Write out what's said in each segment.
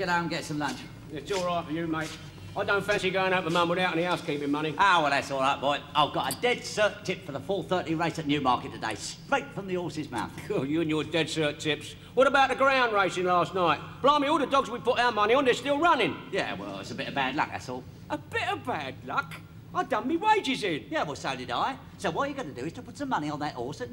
get home and get some lunch. It's all right for you, mate. I don't fancy going out with Mum without any housekeeping money. Ah, well, that's all right, boy. I've got a dead cert tip for the 4.30 race at Newmarket today, straight from the horse's mouth. Oh, you and your dead cert tips. What about the ground racing last night? Blimey, all the dogs we put our money on, they're still running. Yeah, well, it's a bit of bad luck, that's all. A bit of bad luck. I done me wages in. Yeah, well, so did I. So what you're going to do is to put some money on that horse at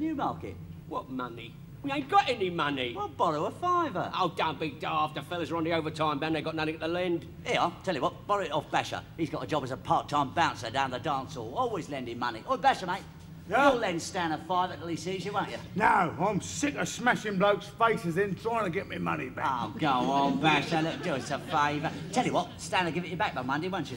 Newmarket. What money? We ain't got any money. Well, borrow a fiver. Oh, don't be daft. The fellas are on the overtime ban. They got nothing to lend. Here, tell you what, borrow it off Basher. He's got a job as a part-time bouncer down the dance hall. Always lending money. Oh, Basher, mate. Yeah? You'll lend Stan a fiver till he sees you, won't you? No, I'm sick of smashing blokes' faces in trying to get me money back. Oh, go on, Basher. Look, do us a favour. Tell you what, Stan will give it you back by Monday, won't you,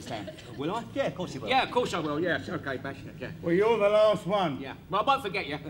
Stan? Will I? Yeah, of course he will. Yeah, of course I will. Yes, okay, Bash. Yeah. Well, you're the last one. Yeah. Well, I won't forget you.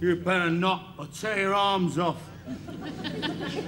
You better not, or tear your arms off.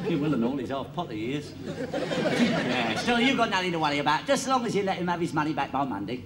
He will and all, he's half potty, he is. yeah, still, you've got nothing to worry about, just as long as you let him have his money back by Monday.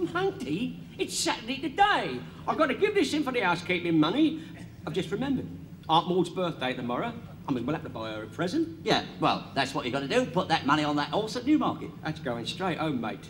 Hunty, it's Saturday today. I've got to give this in for the housekeeping money. I've just remembered. Aunt Maud's birthday tomorrow. I mean, we'll have to buy her a present. Yeah, well, that's what you've got to do, put that money on that horse at Newmarket. That's going straight home, mate.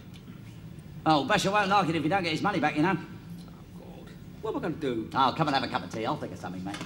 Oh, Basher won't like it if he don't get his money back, you know. God. What am I going to do? Oh, come and have a cup of tea, I'll think of something, mate.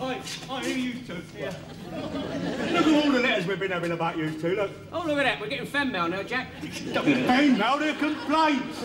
I, I hear you two. Yeah. Look at all the letters we've been having about you two, look. Oh, look at that. We're getting fan mail now, Jack. Hey, now they're complaints.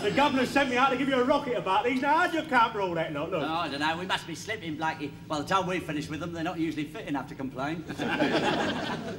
The governor sent me out to give you a rocket about these. Now, how'd you counter all that lot, look? Oh, I don't know, we must be slipping, Blakey. By the time we finish with them, they're not usually fit enough to complain.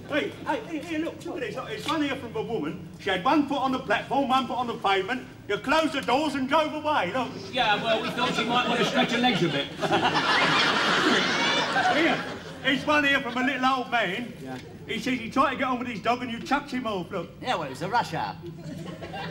Hey, hey, here, here, look, look at this. It's one here from a woman. She had one foot on the platform, one foot on the pavement. You closed the doors and drove away, look. Yeah, well, we thought you might want to stretch your legs a bit. Here, it's one here from a little old man. Yeah. He says he tried to get on with his dog and you chucked him off, look. yeah, well, it was a rush hour.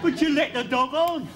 But you let the dog on.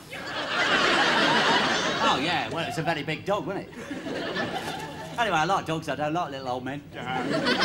Oh, yeah, well, it's a very big dog, wasn't it? Anyway, I like dogs, I don't like little old men.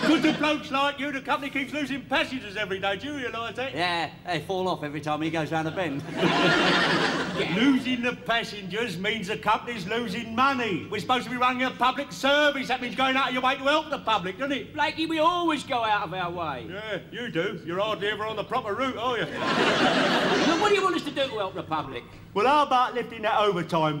Because the blokes like you, the company keeps losing passengers every day. Do you realise that? Yeah, they fall off every time he goes round the bend. Losing the passengers means the company's losing money. We're supposed to be running a public service. That means going out of your way to help the public, doesn't it? Blakey, we always go out of our way. Yeah, you do. You're hardly ever on the proper route, are you? Now, what do you want us to do to help the public? well, how about lifting that overtime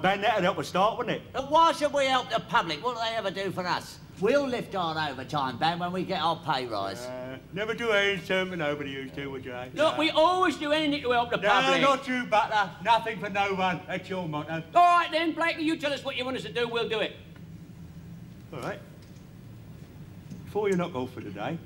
ban? That'd help us start, wouldn't it? And why should we help the public? What do they ever do for us? We'll lift our overtime ban when we get our pay rise. Uh, never do any turning over to you two, would you? eh? Look, we always do anything to help the No, public. not you, Butler. Nothing for no one. That's your motto. All right, then, Blakey, you tell us what you want us to do, we'll do it. All right. Before you knock off for today,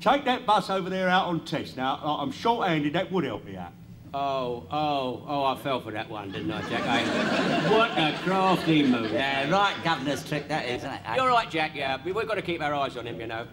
take that bus over there out on test. Now, I'm short-handed. That would help me out. Oh, oh, oh, I fell for that one, didn't I, Jack? I- what a crafty move. Yeah, right, governor's trick that is, isn't it? You're right, Jack, yeah. we- We've got to keep our eyes on him, you know.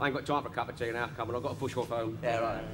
I ain't got time for a cup of tea now. Come on, I've got to push off home. Yeah, right.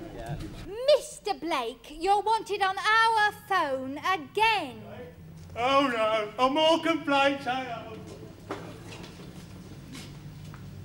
Mr. Blake, you're wanted on our phone again. Oh, no. Oh, more complaints, eh?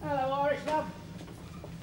Hello, Iris, love.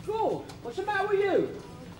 Cool. What's the matter with you?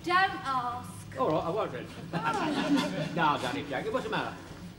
Don't ask. All right, I won't then. no, I don't Jack. What's the matter?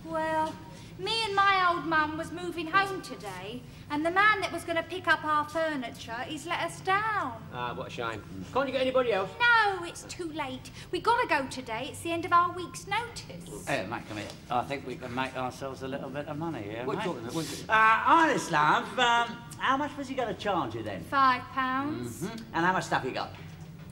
Well, me and my old mum was moving home today, and the man that was going to pick up our furniture, he's let us down. Ah, what a shame. Can't you get anybody else? No, it's too late. We got to go today. It's the end of our week's notice. Hey, mate, come here. I think we can make ourselves a little bit of money here, What mate. you talking about? Uh, honest, love, um, how much was he going to charge you then? Five pounds. Hmm? And how much stuff you got?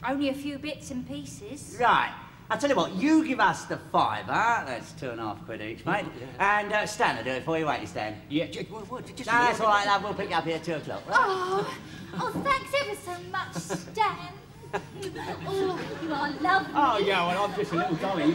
Only a few bits and pieces. Right. I'll tell you what, you give us the five, huh? That's two and a half quid each, mate. And uh, Stan will do it for you, won't you, Stan? Yeah, Jack, what, what, just No, that's all right, love. We'll pick you up here at two o'clock. right? Oh, oh, thanks ever so much, Stan. Oh, you are lovely. Oh, yeah, well, I'm just a little dolly.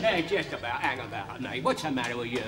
yeah, just about. Hang about, mate. What's the matter with you?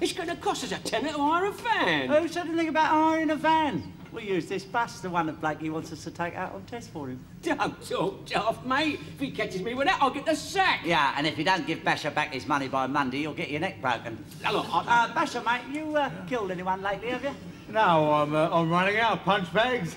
It's going to cost us a tenner to hire a van. Who said anything about hiring a van? We'll use this bus, the one that Blakey wants us to take out on test for him. Don't talk daft, mate. If he catches me with that, I'll get the sack. Yeah, and if you don't give Basher back his money by Monday, you'll get your neck broken. Now, look, I- Uh, Basher, mate, you uh, killed anyone lately, have you? No, I'm, uh, I'm running out of punch bags.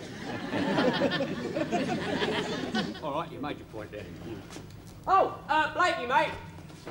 All right, you made your point there. Oh, uh, Blakey, mate.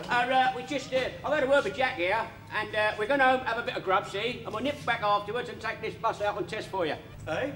Uh, uh, we just, uh, I've had a word with Jack here, and uh, we're going to have a bit of grub, see? And we'll nip back afterwards and take this bus out on test for you. Eh?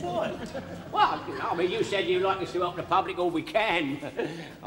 What? Well, you know, I mean, you said you'd like us to help the public all we can.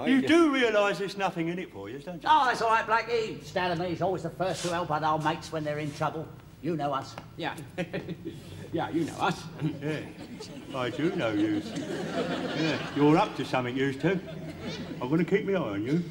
You do realise there's nothing in it for you, don't you? Oh, that's all right, Blakey. Stan and me's always the first to help our old mates when they're in trouble. You know us. Yeah. yeah, you know us. Yeah, I do know you. Yeah, you're up to something, you two. I'm going to keep my eye on you.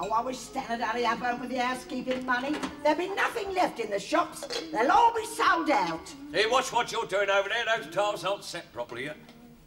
Oh, I wish Stan would hurry up over the housekeeping money. There'll be nothing left in the shops. They'll all be sold out. Hey, watch what you're doing over there. Those tiles aren't set properly yet.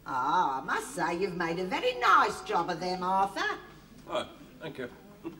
Ah, I must say you've made a very nice job of them, Arthur. Oh, thank you.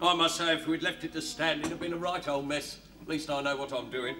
I must say, if we'd left it to stand, it'd have been a right old mess. At least I know what I'm doing.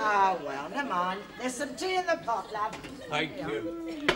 Oh, well, never mind. There's some tea in the pot, love. Thank you.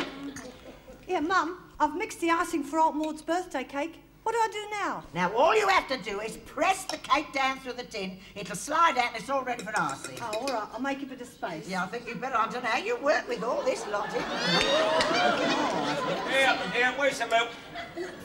Yeah, Mum, I've mixed the icing for Aunt Maud's birthday cake. What do I do now? Now, all you have to do is press the cake down through the tin. It'll slide out and it's all ready for icing. Oh, all right, I'll make a bit of space. Yeah, I think you'd better. I don't know how you work with all this lot. eh? Here, here, where's the milk?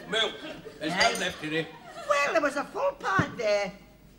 Milk. There's Hey. none left in here. Well, there was a full pint there.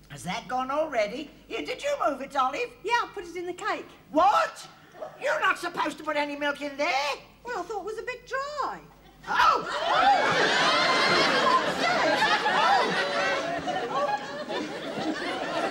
Has that gone already? Yeah, did you move it, Olive? Yeah, I'll put it in the cake. What? You're not supposed to put any milk in there. Well, I thought it was a bit dry. Oh!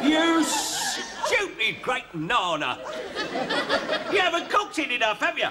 You stupid great nana! You haven't cooked it enough, have you?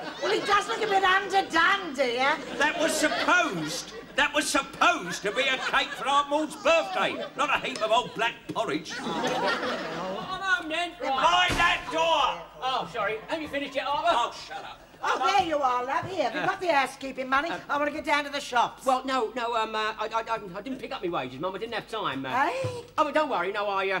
Well, it does look a bit underdone, dear. Eh? That was supposed. That was supposed to be a cake for Aunt Maud's birthday, not a heap of old black porridge. Come on, then. Right. Mind that door! Oh, sorry. Have you finished yet, Arthur? Oh, shut up. Oh, there you are, love. Here, have you got the housekeeping money? I want to get down to the shops. Well, no, no, um, uh, I, I, I, didn't pick up my wages, Mum. I didn't have time. Uh, Eh? Oh, but don't worry. No, I, uh,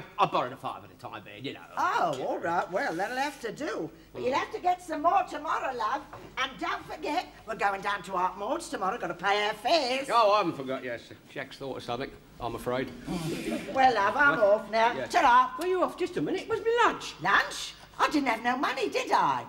I borrowed a five at a time, there, you know. Oh, all right. Well, that'll have to do. But you'll have to get some more tomorrow, love. And don't forget, we're going down to Maud's tomorrow. Got to pay our fares. Oh, I haven't forgot. Yes, Jack's thought of something. I'm afraid. Well, love, I'm off now. Yeah. Ta-ra. Were you off just a minute? Where's my lunch? Lunch? I didn't have no money, did I?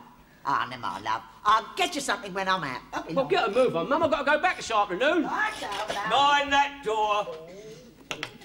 Ah, never mind, love. I'll get you something when I'm out. Up in Well, get a move on, Mum. I've got to go back this afternoon. Right down, love. Mind that door.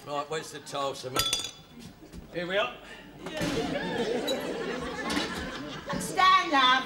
Right, where's the tile, Simon? Here we are. Stand up.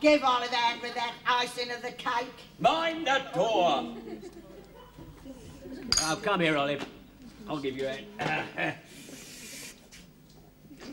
Give Olive hand with that icing of the cake. Mind that door. Oh, come here, Olive. I'll give you a.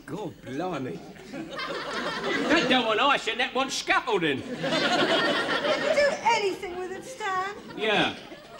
God blimey. that don't want ice and that wants scaffolding. Did you do anything with it, Stan? Yeah.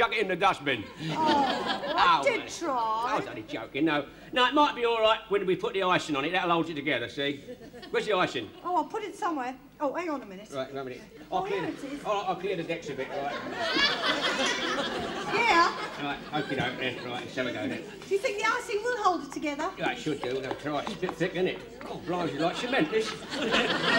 Chuck it in the dustbin. Oh, I did I was only joking. No, no, it might be all right when we put the icing on it. That'll hold it together. See? Where's the icing? Oh, I'll put it somewhere. Oh, hang on a minute. Right, a minute. I'll Oh, clear. there it is. I'll, I'll clear the decks a bit. Right. Yeah. Right. Okay, no, then. Right. So we go then. Do you think the icing will hold it together? Yeah, it should do. No, try. It's a bit thick, isn't it? God, blimey, like cement. This.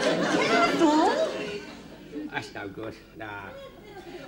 Careful. That's no good. Nah.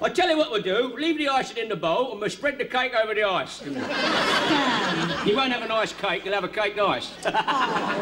I tell you what we'll do. Leave the icing in the bowl and we'll spread the cake over the ice. you won't have a nice cake, you'll have a cake ice.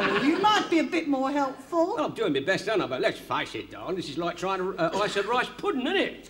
Oh, you might be a bit more helpful. well, I'm doing my best, aren't I? But let's face it, darling, this is like trying to uh, ice a rice pudding, isn't it?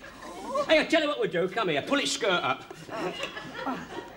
Hey, I tell you what we'll do. Come here, pull its skirt up.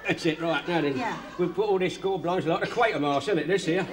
That's it, right, now then. Yeah. We'll put all this gore blinds like a Quaker mask, isn't it, this here?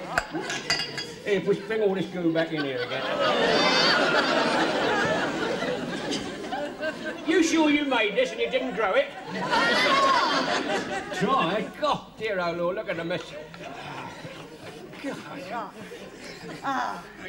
Here, we bring all this goo back in here again. You sure you made this and you didn't grow it? Try? God, dear oh Lord, look at the mess. God.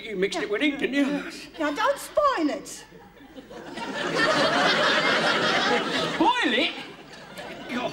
You mixed it with ink, didn't you? Now, don't spoil it. Boil it? God.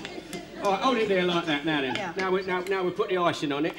All right, hold it there like that now then. Yeah. Now, we, now, now we put the icing on it.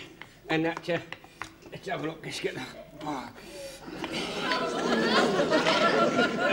And that, uh, let's have a look. Let's get the... Oh.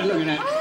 look at that.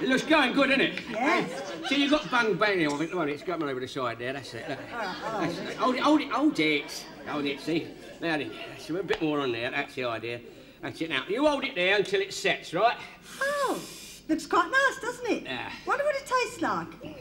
Oh, It looks going good, isn't it? yes. See, you've got bang bang on it, won't it? It's coming over the side there, that's it. Look. Oh, oh. That's it. Hold it, hold it, hold it. Hold it, see? Now then, so a bit more on there, that's the idea. That's it now. You hold it there until it sets, right? Oh, looks quite nice, doesn't it? Yeah. Wonder what it tastes like.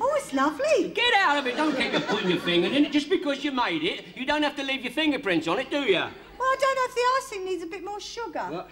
Oh, it's lovely. Get out of it. Don't keep putting your finger in it. Just because you made it, you don't have to leave your fingerprints on it, do you? Well, I don't know if the icing needs a bit more sugar. What?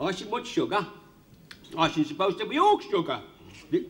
Icing what's sugar? Icing's supposed to be all sugar.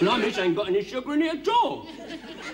Blimey, this ain't got any sugar in it at all. Well,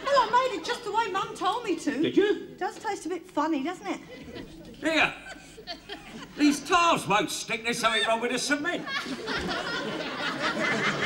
I made it just the way Mum told me to. Did you? It does taste a bit funny, doesn't it? Here. These tiles won't stick. There's something wrong with the cement.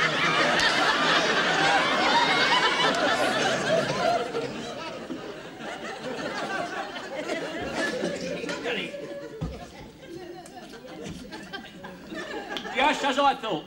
Just I thought.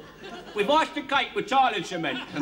We've iced the cake with tile and cement.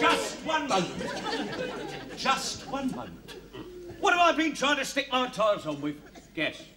Just one moment. Just one moment. What have I been trying to stick my tiles on with? Guess.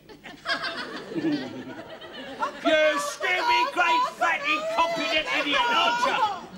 You stupid, great, fat, incompetent idiot, aren't you?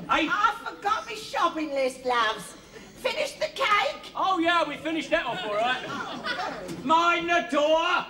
Hey, I forgot my shopping list, loves. Finish the cake. Oh, yeah, we finished that off all right. mind the door.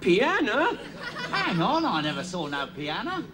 Piano? Hang on, I never saw no piano.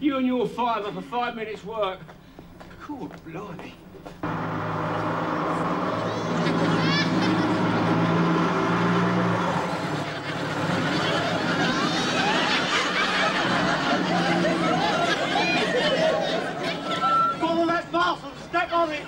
You and your fiver for five minutes' work. Cool, blimey. Follow that parcel, step on it.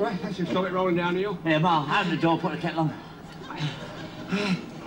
Right, that should stop it rolling downhill. Here, Ma, open the door, put the kettle on.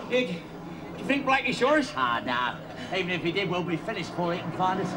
Here, do you think Blakey saw us? Ah, no. Even if he did, we'll be finished before he can find us.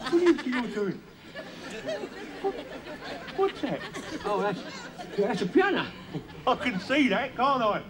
What do you you're doing? What- What's that? Oh, that's, that's a piano. I can see that, can't I?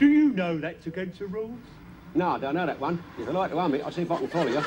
Do you know that's against the rules? No, I don't know that one. If you like to hum it, I'll see if I can follow you. Don't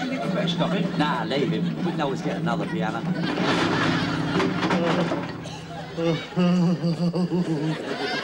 you think we better stop it? Nah, leave him. We can always get another piano.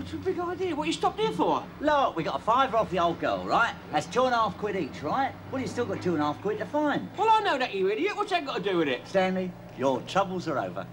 What's your big idea? What you stopped here for? Look, we got a fiver off the old girl, right? That's two and a half quid each, right? Well, you still got two and a half quid to find. Well, I know that, you idiot. What's that got to do with it? Stanley, your troubles are over.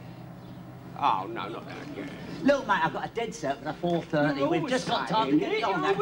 Oh, no, not that again. Look, mate, I've got a dead set for 4.30. We've just got time to get it on that.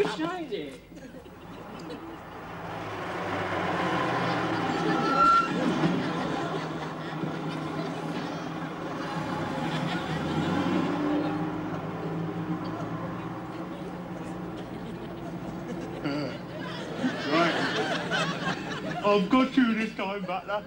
I've got you this time, Butler.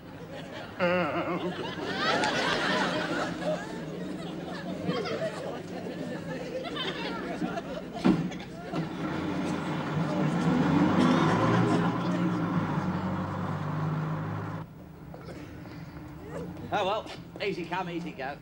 Oh, well, easy come, easy go.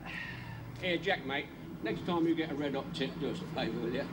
Here, Jack, mate. Next time you get a red hot tip, do us a favour, will you?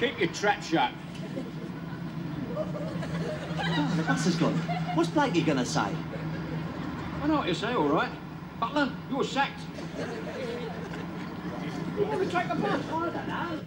Keep your trap shut. Oh, the bus has gone. What's Blakey going to say? I know what you say, all right. Butler, you're sacked. You want to take the bus? I don't know.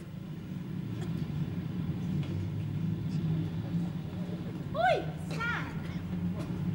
Oi, Stan.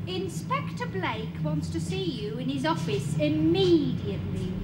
Inspector Blake Blake wants to see you in his office immediately.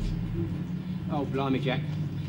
Oh, blimey, Jack.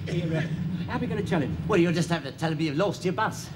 Here, uh, how are we going to tell him? Well, you'll just have to tell him you've lost your bus.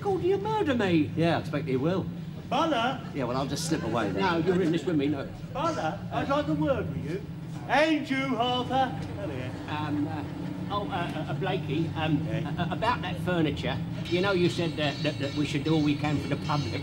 God, you murder me. Yeah, I expect he will. Butler, Yeah, well, I'll just slip away then. No, you're in this with me, no. Butler, I'd like a word with you. And you, Harper. Come. Um, uh, oh, uh, uh, Blakey, um, Yeah. uh, about that furniture, you know you said uh, that, that we should do all we can for the public.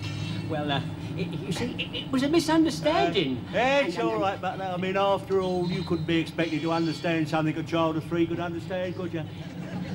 Well, uh, it, you see, it, it was a misunderstanding. Yeah, it's And, all right, Butler. I mean, after all, you couldn't be expected to understand something a child of three could understand, could you?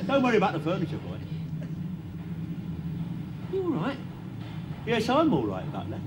Don't worry about the furniture, boy. You all right? Yes, I'm all right, Butler.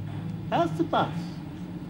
How's the bus?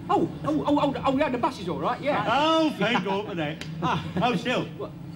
Oh, oh, oh, oh, oh, yeah, the bus is all right, yeah. Oh, thank God for that. Ah. Oh, still,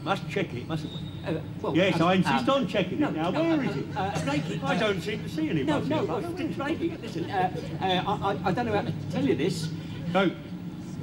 must check it, mustn't we? Uh, well, Yes, um, I insist um, on checking no, it. Now, no, where uh, is it? Uh, Blakey, I uh, don't seem to see any No, no, Butler. Blakey, listen, uh, uh, I, I- don't know how to tell you this. No,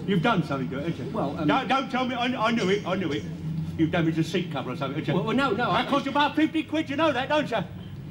you've done something to it, haven't you? Well, um, no, don't tell me. I, I knew it. I knew it. You've damaged a seat cover or something, haven't you? Well, well, no, no, I- cost you about 50 quid, you know that, don't you?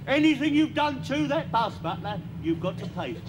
Anything you've done to that bus, Butler, you've got to pay for.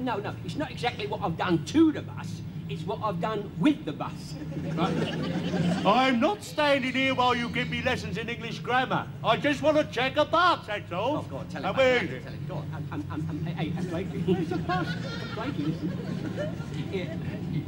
No, no, it's not exactly what I've done to the bus. It's what I've done with the bus. Right? I'm not standing here while you give me lessons in English grammar. I just want to check a bus, that's all. Oh, go on, tell him. where mate, is it? Tell him, go on. Um, um, um, um, hey, hey, Blakey, where's the bus? Blakey, listen. Yeah,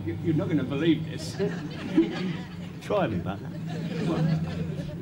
you, you're not going to believe this. Try me, Butler.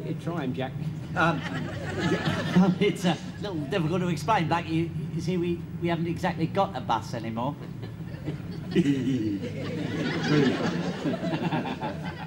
Yeah, try him, Jack. Um, it's a little difficult to explain, Black. You, you see, we, we haven't exactly got a bus anymore.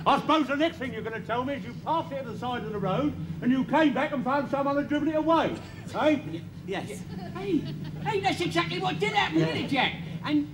I suppose the next thing you're going to tell me is you passed it at the side of the road and you came back and found someone had driven it away. Eh? Yes. Hey, hey, that's exactly what did happen, didn't it, Jack? And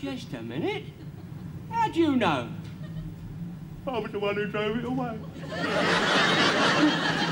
just a minute. How do you know? I was the one who drove it away.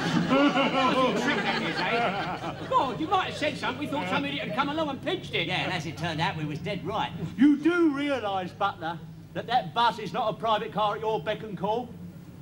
God, you might have said something. We thought some idiot had come along and pinched it. Yeah, and as it turned out, we was dead right. You do realise, Butler, that that bus is not a private car at your beck and call?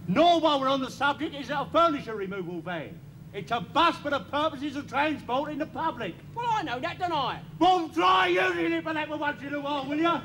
Nor, while we're on the subject, is it a furniture removal van. It's a bus for the purposes of transporting the public. Well, I know that, don't I? Well, try using it for that for once in a while, will you?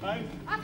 Blake, Eh? I've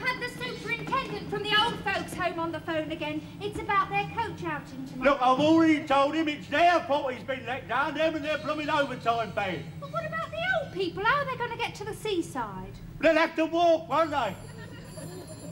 had the superintendent from the old folks' home on the phone again. It's about their coach outing tomorrow. Look, I've already told him it's their fault he's been let down, them and their blooming overtime ban. But what about the old people? How are they going to get to the seaside? They'll have to walk, won't they?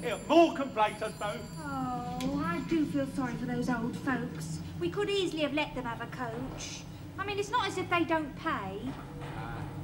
Here, more complaints, I suppose. Oh, I do feel sorry for those old folks. We could easily have let them have a coach. I mean, it's not as if they don't pay.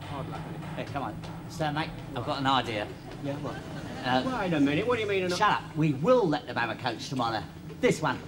Hard luck. Hey, come on. Sir, mate, I've got an idea. Yeah, what? Uh, Wait a minute, what do you mean? shut up. We will let them have a coach tomorrow. This one.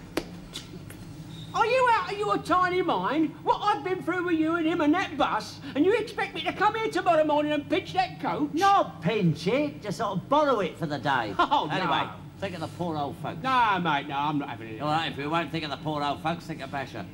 Are you out of your tiny mind? What I've been through with you and him and that bus, and you expect me to come here tomorrow morning and pitch that coach? Not pinch it, just sort of borrow it for the day. Oh, anyway, no. think of the poor old folks. No, mate, no, I'm not having it. All right, if we won't think of the poor old folks, think of Basher.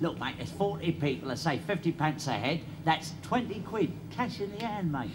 Look, mate, there's 40 people that say 50 pence a head. That's 20 quid. Cash in the hand, mate.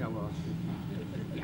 Yeah, well,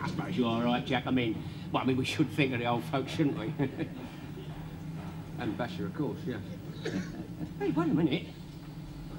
I suppose you're all right, Jack. I mean, well, I mean, we should think of the old folks, shouldn't we? and Basher, of course, yeah. hey, wait a minute.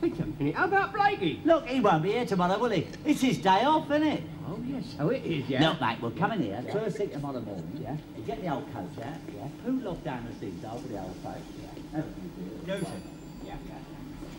Wait a minute. How about Blakey? Look, he won't be here tomorrow, will he? It's his day off, isn't it? Oh, yes, so it is, yeah. Look, mate, we'll come in here first thing tomorrow morning, yeah? You get the old coach out, yeah? Who locked down the seats over the old folks, yeah? Everything Joseph. Yeah, yeah.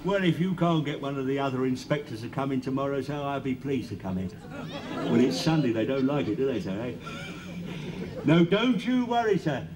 Well, if you can't get one of the other inspectors to come in tomorrow, so I'll be pleased to come in. Well, it's Sunday, they don't like it, do they, sir, eh? No, don't you worry, sir.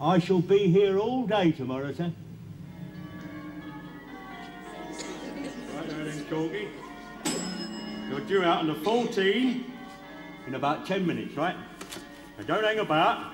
I shall be here all day tomorrow, sir. Right then, Corky. You're due out on the 14 in about 10 minutes, right? Now, don't hang about.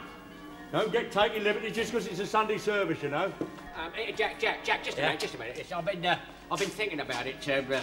Don't get taking liberties just because it's a Sunday service, you know. Um, eh, Jack, Jack, Jack, just a Yeah? minute, just a minute. It's- I've been, uh, I've been thinking about it. Uh,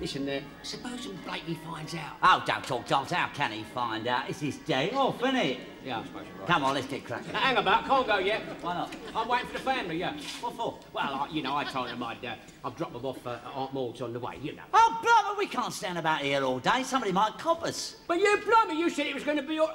listen, uh, supposing Blakey finds out. Oh, don't talk John. How can he find out? It's his day off, isn't it? Yeah, I suppose you're right. Come on, let's get cracking. Now, hang about, can't go yet. Why not? I'm waiting for the family, yeah. What for? Well, I, you know, I told them I'd, uh, I'd drop them off uh, at Aunt Maud's on the way, you know. Oh, brother, we can't stand about here all day. Somebody might cop us. But you, plumber, you said it was going to be your...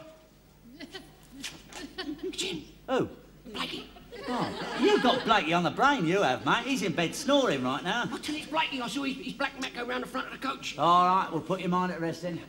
Jim, Who? Blakey. Oh, you've got Blakey on the brain, you have, mate. He's in bed snoring right now. What till it's Blakey? I saw his, his black go round the front of the coach. All right, we'll put your mind at rest then.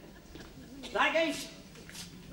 Baggies!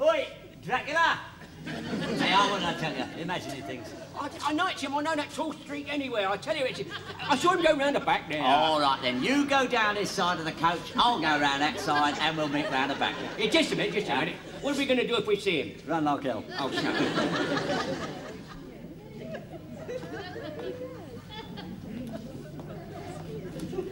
Oi, Dracula! hey, I want to tell you, imagining things. I, I know it's him. I know that tall streak anywhere. I tell you, it's him. I saw him go round the back there. All right then, you go down this side of the coach, I'll go round that side, and we'll meet round the back. Yeah, just a minute, just a minute. What are we going to do if we see him? Run like hell. Oh, shut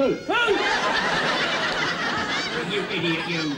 up. Boo. you idiot, you.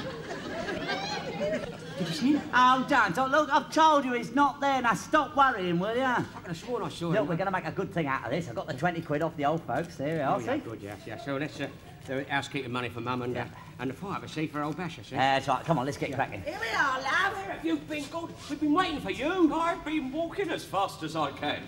Did you see him? Oh, Dan, so look, I've told you he's not there. Now stop worrying, will ya? I could have sworn I saw Look, him. we're going to make a good thing out of this. I've got the 20 quid off the old folks. There we are, Oh, yeah, good, yes, yes. So that's uh, the housekeeping money for Mum and, uh, and the five, see, for old Basher, see? Uh, That's right, come on, let's get cracking. Here we are, love. Where have you been, good? We've been waiting for you. I've been walking as fast as I can.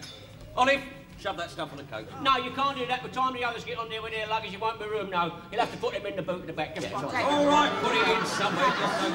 Olive, shove that stuff on the coat. No, you can't do that. By the time the others get on there with their luggage, it won't be room, no. You'll have to put them in the boot at the back. Just right. All right, put it in somewhere. Just so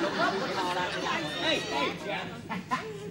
Hey, hey, yeah.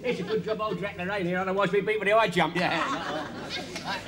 It's a good job old Dracula Rain here, otherwise we'd beat with the eye jump. Yeah.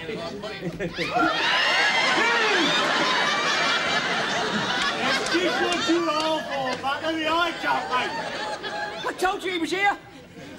Is this what you are for, Butler? The eye jump, mate. I told you he was here.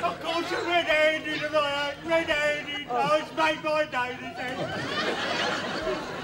Of course, you're red-handed, ain't red-handed. Oh, it's made my day, this.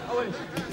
Oh,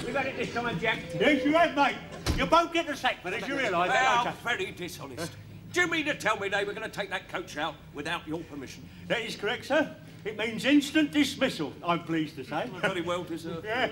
we got it this time, Jack. Yes, you have, mate. You both get the sack for this, you realise that, don't very dishonest. Do you mean to tell me they were going to take that coach out without your permission? That is correct, sir. It means instant dismissal, I'm pleased to say. Very well deserved. Yeah.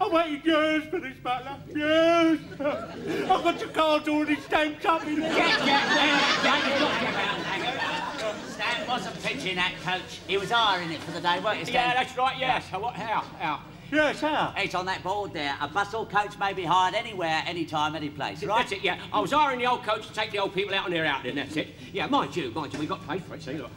I waited years for this, Butler. Years. I've got your cards already stamped up in there. Jack, Jack, Jack, Jack, you Jack. Hang on. Stan wasn't pitching that coach. He was hiring it for the day, weren't you, Yeah, that's right, yes. How, what, how, how? Yes, how? It's on that board there. A bus or coach may be hired anywhere, anytime, any place, right? That's it, yeah. I was hiring the old coach to take the old people out on their outing, that's it. Yeah, mind you, mind you, we got paid for it, see, look.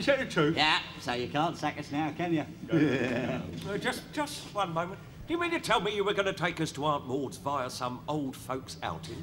Is that the truth? Yeah, so you can't sack us now, can you? Uh, just, just one moment. Do you mean to tell me you were going to take us to Aunt Maud's via some old folks outing?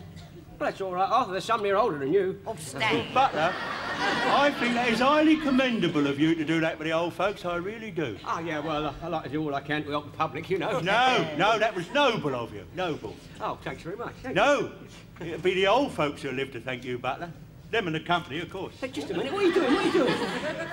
Well, that's all right, Arthur. There's somebody here older than you. Oh, Stan. Butler, I think that is highly commendable of you to do that with the old folks. I really do. Oh, yeah, well, I like to do all I can to help the public, you know. No, no, that was noble of you. Noble. Oh, thanks very much. Thank No, it'll be the old folks who'll live to thank you, Butler. Them and the company, of course. you. Hey, just a minute. What are you doing? What are you doing?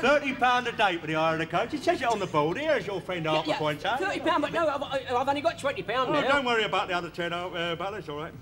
Thirty pound a day for the hire of the coach. It says it on the board here, as your friend Harper points out. Thirty pound, but no, I've, I've only got twenty pound Oh, now. don't worry about the other ten, uh, Butler. It's all right.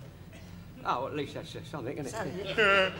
Oh, at least that's uh, something, isn't it?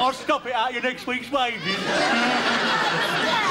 I'll stop it out your next week's wages.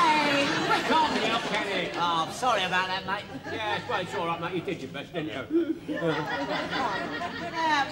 Can't be helped, can it? Oh, sorry about that, mate. Yeah, well, it's all right, mate. You did your best, didn't you? Come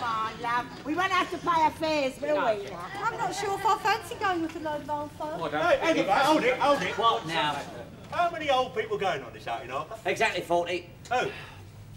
on, love. We won't have to pay our fares, will we? I'm not sure if I fancy going with a load of old folk. Hey, hang it, hold it, hold it. What now? How many old people going on this outing, Harper? Exactly 40. Oh,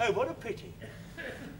oh, what a pity.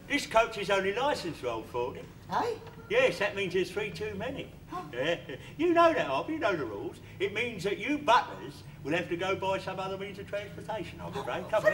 This coach is only licensed for old 40. Hey? Yes, that means there's three too many. Yeah. You know that, Harper, you know the rules. It means that you butlers will have to go by some other means of transportation, I'm afraid. Come on.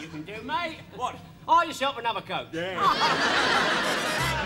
You can do, mate. What? Hire yourself another coat. Yeah.